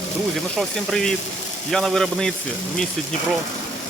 Друзі, ну що, всім привіт! Я на виробництві в місті Дніпро,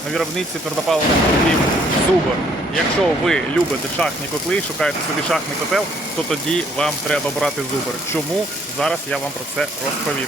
на виробництві твердопаливних котлів Зубр. Якщо ви любите шахтні котли, шукаєте собі шахтний котел, то тоді вам треба брати Зубр. Чому? Зараз я вам про це розповім.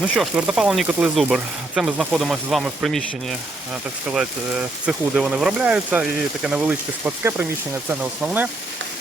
Ну що ж, твердопаливні котли Зубр. Це ми знаходимося з вами в приміщенні, е, так сказати, е, в цеху, де вони виробляються. І таке невеличке складське приміщення, це не основне,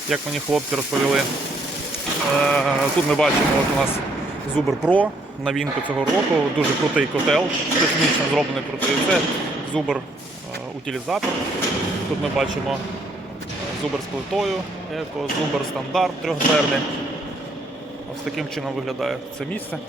як мені хлопці розповіли. Е, Тут ми бачимо, от у нас Зубр Pro, новинку цього року, дуже крутий котел, технічно зроблений крутий. Це Зубр е. Тут ми бачимо Зубр з плитою, еко, Зубр стандарт трьохдверний. Ось таким чином виглядає це місце.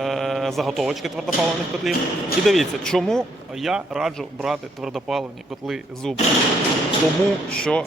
Е, Заготовочки твердопаливних котлів. І дивіться, чому я раджу брати твердопаливні котли Зубр. Тому що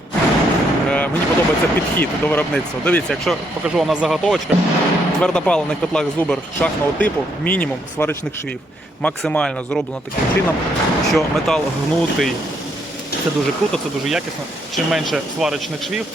Е, Мені подобається підхід до виробництва. Дивіться, якщо покажу вам на заготовочках, в твердопаливних котлах Зубер шахтного типу мінімум сварочних швів. Максимально зроблено таким чином, що метал гнутий. Це дуже круто, це дуже якісно. Чим менше сварочних швів,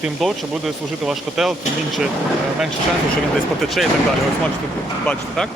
тим довше буде служити ваш котел, тим менше, е, менше шансу, що він десь потече і так далі. Ось бачите, бачите, так?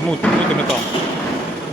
Гнутий метал.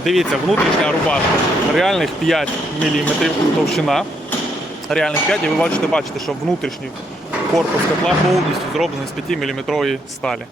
Дивіться, внутрішня рубашка. Реальних 5 мм товщина реальних 5, і ви бачите, бачите, що внутрішній корпус котла повністю зроблений з 5 мм сталі.